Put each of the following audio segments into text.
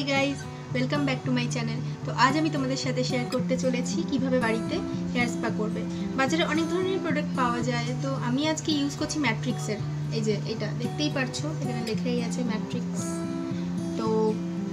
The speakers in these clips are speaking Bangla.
Hi guys welcome back to my channel তো আজ আমি তোমাদের সাথে শেয়ার করতে চলেছি কীভাবে বাড়িতে হেয়ার স্পা করবে। বাজারে অনেক ধরনের প্রোডাক্ট পাওয়া যায়, তো আমি আজকে ইউজ করছি ম্যাট্রিক্সের এই যে এটা, দেখতেই পারছ, এখানে লেখাই আছে ম্যাট্রিক্স তো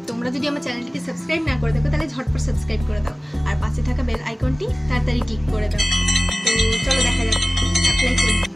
তোমরা যদি আমার চ্যানেলটিকে সাবস্ক্রাইব না করে থাকো, তাহলে ঝটপট সাবস্ক্রাইব করে দাও। আর পাশে থাকা বেল আইকনটি তাড়াতাড়ি ক্লিক করে দাও। তো চলো দেখা যাক অ্যাপ্লাই করি।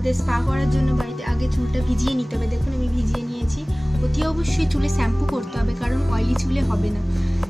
আমাদের স্পা করার জন্য বাড়িতে আগে চুলটা ভিজিয়ে নিতে হবে। দেখুন, আমি ভিজিয়ে নিয়েছি। অতি অবশ্যই চুলে শ্যাম্পু করতে হবে, কারণ অয়েলি চুলে হবে না।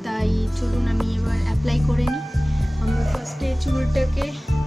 তাই চলুন, আমি এবার অ্যাপ্লাই করে নিই। আমরা ফার্স্টে চুলটাকে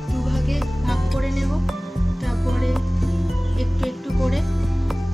দুভাগে ভাগ করে নেব। তারপরে একটু একটু করে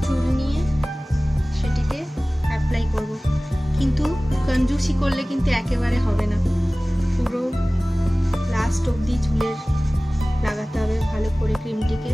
চুল নিয়ে সেটিকে অ্যাপ্লাই করব। কিন্তু কঞ্জুসি করলে কিন্তু একেবারে হবে না। পুরো লাস্ট অবধি চুলের লাগাতে হবে ভালো করে ক্রিমটিকে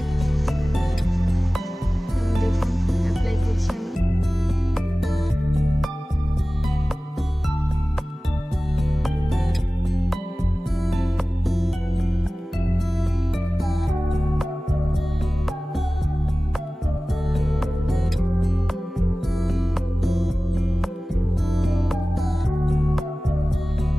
দেখুন অ্যাপ্লাই করছি আমি।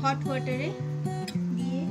হট ওয়াটারে দিয়ে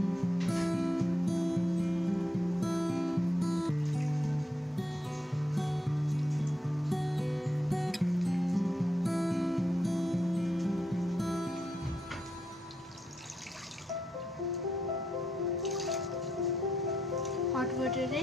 হট ওয়াটারে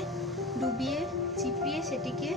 ডুবিয়ে চিপিয়ে সেটিকে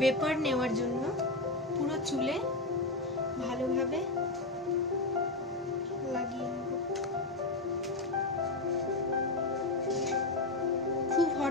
ভেপার নেওয়ার জন্য পুরো চুলে ভালোভাবে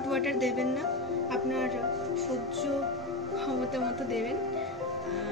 হট ওয়াটার দেবেন না। আপনার সহ্য ক্ষমতা মতো দেবেন।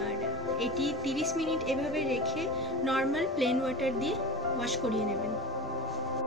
আর এটি 30 মিনিট এভাবে রেখে নর্মাল প্লেন ওয়াটার দিয়ে ওয়াশ করিয়ে নেবেন।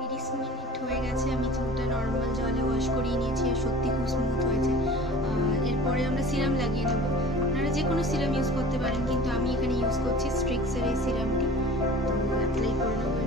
তিরিশ মিনিট হয়ে গেছে, আমি চুলটা নর্মাল জলে ওয়াশ করিয়ে নিয়েছি সত্যি খুব স্মুথ হয়েছে। এরপরে আমরা সিরাম লাগিয়ে নেব। আপনারা যে কোনো সিরাম ইউজ করতে পারেন, কিন্তু আমি এখানে ইউজ করছি স্ট্রিক্সের এই সিরামটি তো অ্যাপ্লাই করে নেব।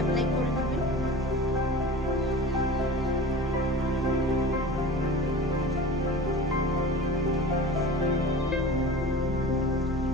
অ্যাপ্লাই করে নেবেন।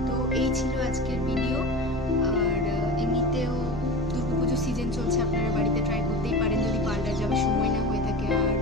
তো এই ছিল আজকের ভিডিও আর এমনিতেও দুর্গাপুজো সিজন চলছে, আপনারা বাড়িতে ট্রাই করতেই পারেন। যদি পার্লার যাওয়ার সময় না হয়ে থাকে, আর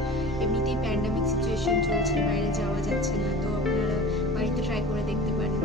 এমনিতেই প্যান্ডামিক সিচুয়েশন চলছে, বাইরে যাওয়া যাচ্ছে না, তো আপনারা বাড়িতে ট্রাই করে দেখতে পারেন।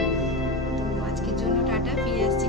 তো আজকের জন্য টাটা, ফিরে আসছি